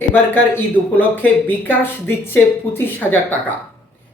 এবারকার ঈদ উপলক্ষে বিকাশ দিচ্ছে পঁচিশ হাজার টাকা।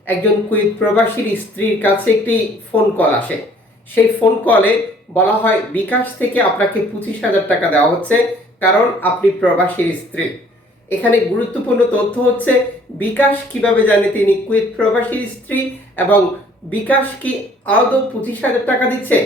একজন কুয়েত প্রবাসীর স্ত্রীর কাছে একটি ফোন কল আসে। সেই ফোন কলে বলা হয়, বিকাশ থেকে আপনাকে পঁচিশ হাজার টাকা দেওয়া হচ্ছে কারণ আপনি প্রবাসীর স্ত্রী। এখানে গুরুত্বপূর্ণ তথ্য হচ্ছে, বিকাশ কীভাবে জানে তিনি কুয়েত প্রবাসীর স্ত্রী এবং বিকাশ কি আদৌ পঁচিশ হাজার টাকা দিচ্ছে?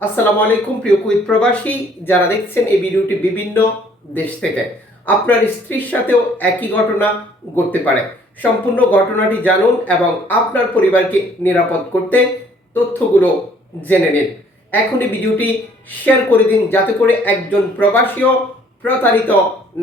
আসসালামু আলাইকুম প্রিয় কুয়েত প্রবাসী, যারা দেখছেন এই ভিডিওটি বিভিন্ন দেশ থেকে। আপনার স্ত্রীর সাথেও একই ঘটনা ঘটতে পারে। সম্পূর্ণ ঘটনাটি জানুন এবং আপনার পরিবারকে নিরাপদ করতে তথ্যগুলো জেনে নিন। এখনই ভিডিওটি শেয়ার করে দিন যাতে করে একজন প্রবাসীও প্রতারিত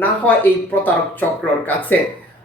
না হয় এই প্রতারক চক্রর কাছে।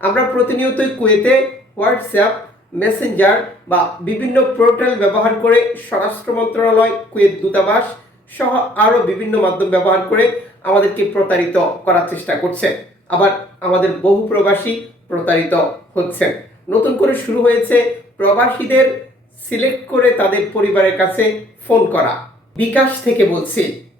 আমরা প্রতিনিয়তই কুয়েতে, হোয়াটসঅ্যাপ, মেসেঞ্জার বা বিভিন্ন পোর্টাল ব্যবহার করে স্বরাষ্ট্র মন্ত্রণালয়, কুয়েত দূতাবাস সহ আরও বিভিন্ন মাধ্যম ব্যবহার করে আমাদেরকে প্রতারিত করার চেষ্টা করছে আবার আমাদের বহু প্রবাসী প্রতারিত হচ্ছেন। নতুন করে শুরু হয়েছে প্রবাসীদের সিলেক্ট করে তাদের পরিবারের কাছে ফোন করা। বিকাশ থেকে বলছি,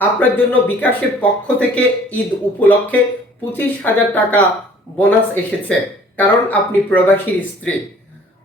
আপনার জন্য বিকাশের পক্ষ থেকে ঈদ উপলক্ষে পঁচিশ হাজার টাকা বোনাস এসেছে। কারণ আপনি প্রবাসীর স্ত্রী।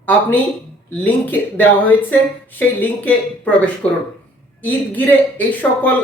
আপনি লিঙ্ক দেওয়া হয়েছে, সেই লিঙ্কে প্রবেশ করুন। ঈদ ঘিরে এই সকল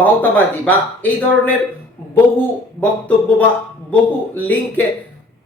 বাউতাবাজি বা এই ধরনের বহু বক্তব্য বা বহু লিঙ্কে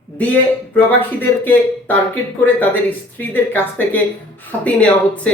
দিয়ে প্রবাসীদেরকে টার্গেট করে তাদের স্ত্রীদের কাছ থেকে হাতে নেওয়া হচ্ছে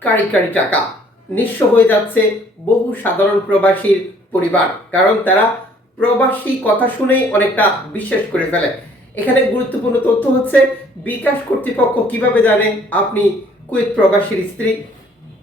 কারি কারি টাকা। নিঃস্ব হয়ে যাচ্ছে বহু সাধারণ প্রবাসীর পরিবার, কারণ তারা প্রবাসী কথা শুনেই অনেকটা বিশ্বাস করে ফেলে। এখানে গুরুত্বপূর্ণ তথ্য হচ্ছে, বিকাশ কর্তৃপক্ষ কীভাবে জানে আপনি কুয়েত প্রবাসীর স্ত্রী?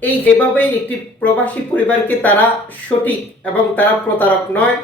এই এভাবেই একটি প্রবাসী পরিবারকে তারা সঠিক এবং তারা প্রতারক নয়,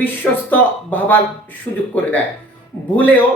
বিশ্বস্ত ভাবার সুযোগ করে দেয়। ভুলেও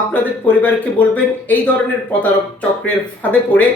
আপনাদের পরিবারকে বলবেন, এই ধরনের প্রতারক চক্রের ফাঁদে পড়ে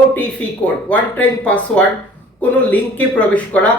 OTP code one time password কোনো লিঙ্কে প্রবেশ করা,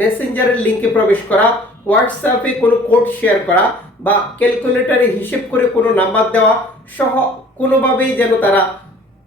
মেসেঞ্জারের লিঙ্কে প্রবেশ করা হোয়াটসঅ্যাপে কোনো কোড শেয়ার করা বা ক্যালকুলেটরে হিসেব করে কোনো নাম্বার দেওয়া সহ কোনোভাবেই যেন তারা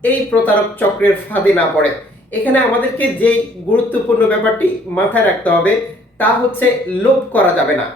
এই প্রতারক চক্রের ফাঁদে না পড়ে। এখানে আমাদেরকে যেই গুরুত্বপূর্ণ ব্যাপারটি মাথায় রাখতে হবে, তা হচ্ছে লোভ করা যাবে না।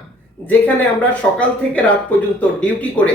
যেখানে আমরা সকাল থেকে রাত পর্যন্ত ডিউটি করে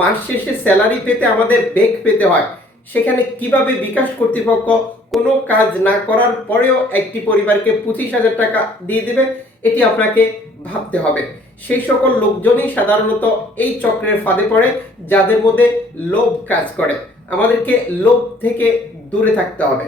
মাস শেষে স্যালারি পেতে আমাদের বেগ পেতে হয়, সেখানে কীভাবে বিকাশ কর্তৃপক্ষ কোনো কাজ না করার পরেও একটি পরিবারকে পঁচিশ হাজার টাকা দিয়ে দেবে, এটি আপনাকে ভাবতে হবে। সেই সকল লোকজনই সাধারণত এই চক্রের ফাঁদে পড়ে, যাদের মধ্যে লোভ কাজ করে। আমাদেরকে লোভ থেকে দূরে থাকতে হবে।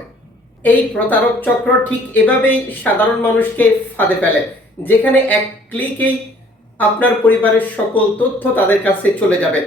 এই প্রতারক চক্র ঠিক এভাবেই সাধারণ মানুষকে ফাঁদে ফেলে। যেখানে এক ক্লিকেই আপনার পরিবারের সকল তথ্য তাদের কাছে চলে যাবে।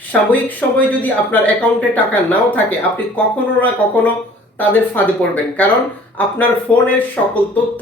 সাময়িক সময় যদি আপনার অ্যাকাউন্টে টাকা নাও থাকে, আপনি কখনো না কখনো তাদের ফাঁদে পড়বেন। কারণ আপনার ফোনের সকল তথ্য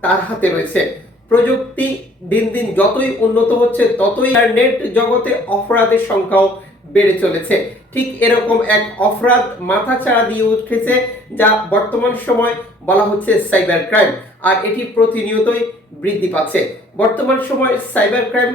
তার হাতে রয়েছে। প্রযুক্তি দিন দিন যতই উন্নত হচ্ছে, ততই নেট জগতে অপরাধের সংখ্যাও বেড়ে চলেছে। ঠিক এরকম এক অপরাধ মাথা চাড়া দিয়ে উঠেছে যা বর্তমান সময় বলা হচ্ছে সাইবার ক্রাইম। আর এটি প্রতিনিয়তই বৃদ্ধি পাচ্ছে। বর্তমান সময় সাইবার ক্রাইম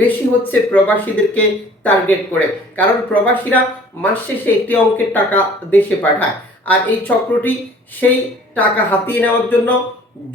বেশি হচ্ছে প্রবাসীদেরকে টার্গেট করে। কারণ প্রবাসীরা মাস শেষে একটি অঙ্কের টাকা দেশে পাঠায়। আর এই চক্রটি সেই টাকা হাতিয়ে নেওয়ার জন্য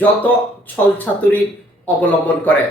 যত ছলছাতুরির অবলম্বন করে।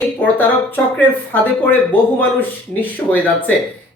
এই প্রতারক চক্রের ফাঁদে পড়ে বহু মানুষ নিঃস্ব হয়ে যাচ্ছে।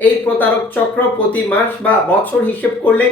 এই প্রতারক চক্র প্রতি মাস বা বছর হিসেব করলে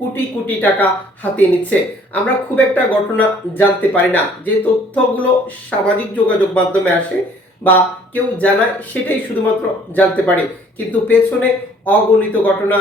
কোটি কোটি টাকা হাতিয়ে নিচ্ছে। আমরা খুব একটা ঘটনা জানতে পারি না। যে তথ্যগুলো সামাজিক যোগাযোগ মাধ্যমে আসে বা কেউ জানায় সেটাই শুধুমাত্র জানতে পারি। কিন্তু পেছনে অগণিত ঘটনা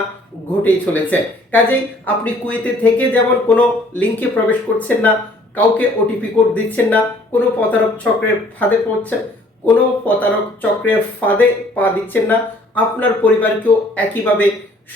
ঘটেই চলেছে। কাজেই আপনি কুয়েতে থেকে যেমন কোনো লিঙ্কে প্রবেশ করছেন না, কাউকে ওটিপি কোড দিচ্ছেন না, কোনো প্রতারক চক্রের ফাঁদে পড়ছেন, কোনো প্রতারক চক্রের ফাঁদে পা দিচ্ছেন না আপনার পরিবারকেও একইভাবে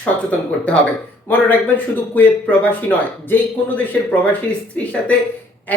সচেতন করতে হবে। মনে রাখবেন, শুধু কুয়েত প্রবাসী নয়, যেই কোনো দেশের প্রবাসীর স্ত্রীর সাথে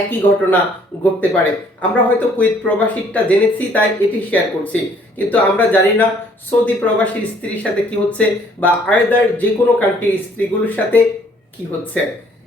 একই ঘটনা ঘটতে পারে। আমরা হয়তো কুয়েত প্রবাসীটা জেনেছি, তাই এটি শেয়ার করছি। কিন্তু আমরা জানি না সৌদি প্রবাসীর স্ত্রীর সাথে কি হচ্ছে বা আয়দার যে কোনো কান্ট্রির স্ত্রীগুলোর সাথে কি হচ্ছে।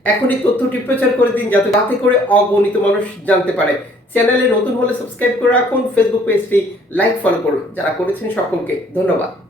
এখনই তথ্যটি প্রচার করে দিন, যাতে তাতে করে অগণিত মানুষ জানতে পারে। চ্যানেলে নতুন হলে সাবস্ক্রাইব করে রাখুন ফেসবুক পেজটি লাইক ফলো করুন। যারা করেছেন সকলকে ধন্যবাদ।